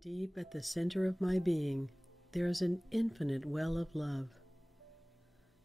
Deep at the center of my being, there is an infinite well of love.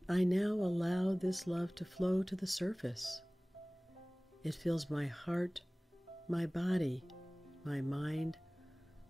I now allow this love to flow to the surface. It fills my heart, my body, my mind,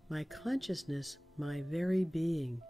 my consciousness, my very being,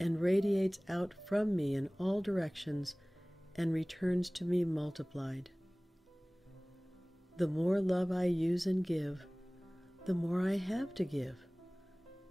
and radiates out from me in all directions and returns to me multiplied. The more love I use and give, the more I have to give.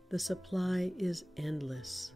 The supply is endless.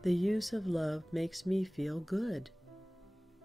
The use of love makes me feel good.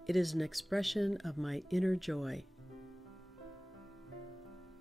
It is an expression of my inner joy.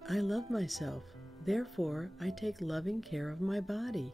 I love myself, therefore, I take loving care of my body.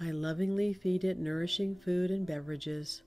I lovingly feed it nourishing food and beverages.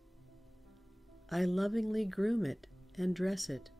I lovingly groom it and dress it,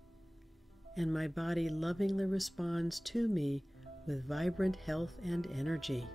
and my body lovingly responds to me with vibrant health and energy.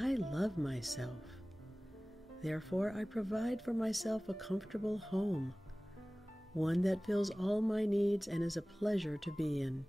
I love myself. Therefore, I provide for myself a comfortable home, one that fills all my needs and is a pleasure to be in.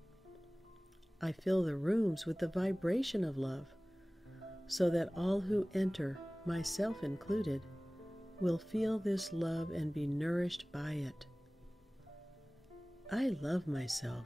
I fill the rooms with the vibration of love, so that all who enter, myself included, will feel this love and be nourished by it. I love myself.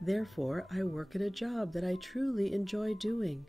Therefore, I work at a job that I truly enjoy doing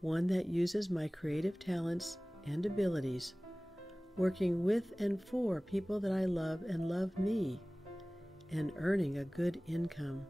one that uses my creative talents and abilities, working with and for people that I love and love me, and earning a good income.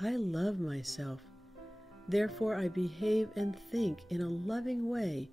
I love myself, therefore, I behave and think in a loving way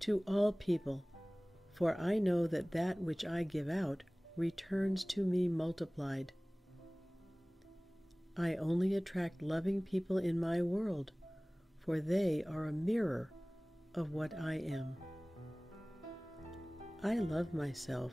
to all people, for I know that that which I give out returns to me multiplied. I only attract loving people in my world for they are a mirror of what I am. I love myself.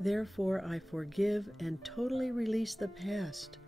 Therefore, I forgive and totally release the past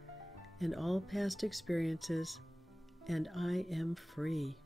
and all past experiences, and I am free.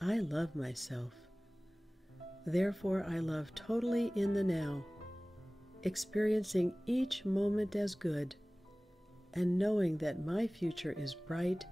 I love myself. Therefore, I love totally in the now, experiencing each moment as good, and knowing that my future is bright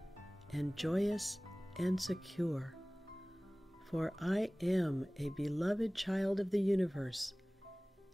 and joyous and secure. For I am a beloved child of the universe,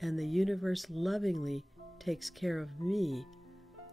and the universe lovingly takes care of me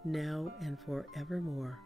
now and forevermore.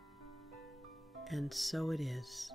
And so it is.